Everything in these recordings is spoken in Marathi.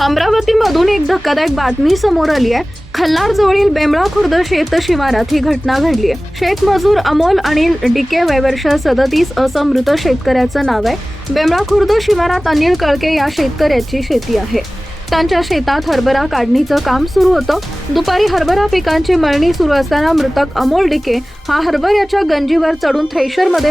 अमरावतीमधून एक धक्कादायक बातमी समोर आली आहे. खल्लार जवळील बेमळा खुर्द शेत शिवारात ही घटना घडली आहे. शेतमजूर अमोल अनिल डिके वयवर्ष सदतीस असं मृत शेतकऱ्याचं नाव आहे. बेमळा खुर्द शिवारात अनिल कळके या शेतकऱ्याची शेती आहे. त्यांच्या शेतात हरभरा काढणीचं काम सुरू होतं. दुपारी हरभरा पिकांची मळणी सुरू असताना मृतक अमोल डिके हा हरभऱ्याच्या गंजीवर चढून थ्रेशरमध्ये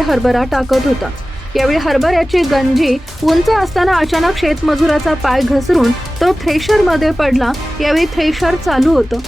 हरभरा टाकत होता. यावेळी हरभऱ्याची गंजी उंच असताना अचानक शेतमजुराचा पाय घसरून तो थ्रेशरमध्ये पडला. यावेळी थ्रेशर चालू होतं.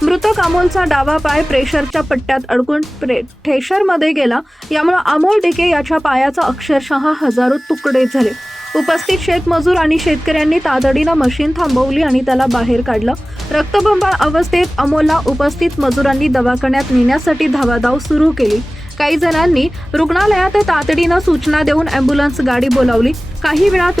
मृतक अमोलचा डावा पाय प्रेशरच्या पट्ट्यात अडकून प्रे थ्रेशरमध्ये गेला. यामुळे अमोल डिके याच्या पायाचा अक्षरशः हजारो तुकडे झाले. उपस्थित शेतमजूर आणि शेतकऱ्यांनी तातडीनं मशीन थांबवली आणि त्याला बाहेर काढलं. रक्तबंबाळ अवस्थेत अमोलला उपस्थित मजुरांनी दवाखान्यात नेण्यासाठी धावाधाव सुरू केली. काही जणांनी रुग्णालयात तातडीनं सूचना देऊन अँब्युलन्स गाडी बोलावली. काही वेळात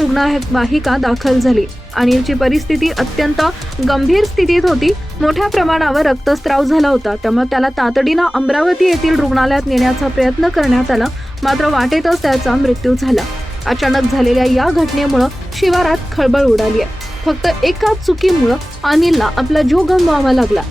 रुग्णवाहिका दाखल झाली. अनिलची परिस्थिती अत्यंत गंभीर स्थितीत होती. मोठ्या प्रमाणावर रक्तस्राव झाला होता. त्यामुळे त्याला तातडीनं अमरावती येथील रुग्णालयात नेण्याचा प्रयत्न करण्यात आला. मात्र वाटेतच त्याचा मृत्यू झाला. अचानक झालेल्या या घटनेमुळं शिवारात खळबळ उडाली आहे. फक्त एका चुकीमुळं अनिलला आपला जीव गमवावा लागला.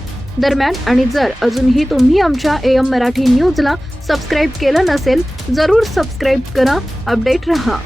दरम्यान आणि जर अजूनही तुम्ही आमच्या ए एम मराठी न्यूजला सबस्क्राईब केलं नसेल जरूर सबस्क्राईब करा अपडेट रहा.